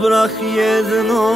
obrah jedno.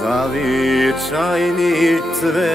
Zavičajni cvet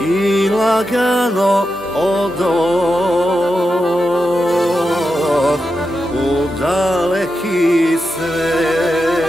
I lagano odoh U daleki svet.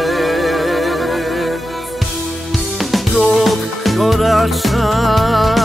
Dok koračam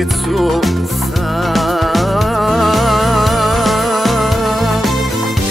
ulicu sam.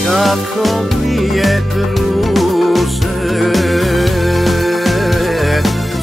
Kako mi je druže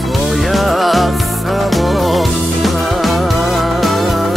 Tvoja samo znam.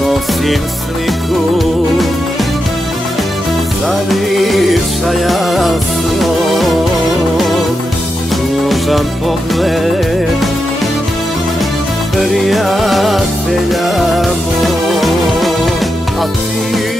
Nosim sliku Zavičaja svog Tužan pogled prijatelja moj. A ti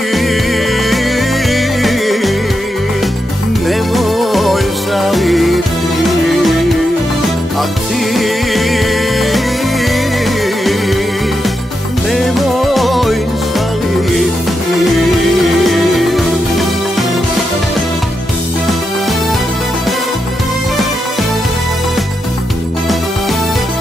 nemoj žaliti. A ti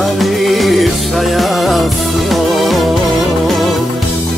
Zaviša jasno.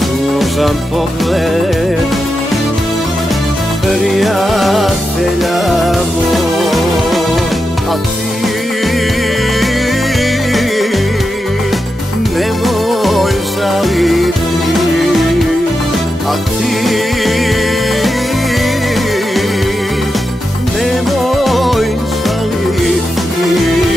Tužan pogled Prijatelja moj. A ti Nemoj žaliti. A ti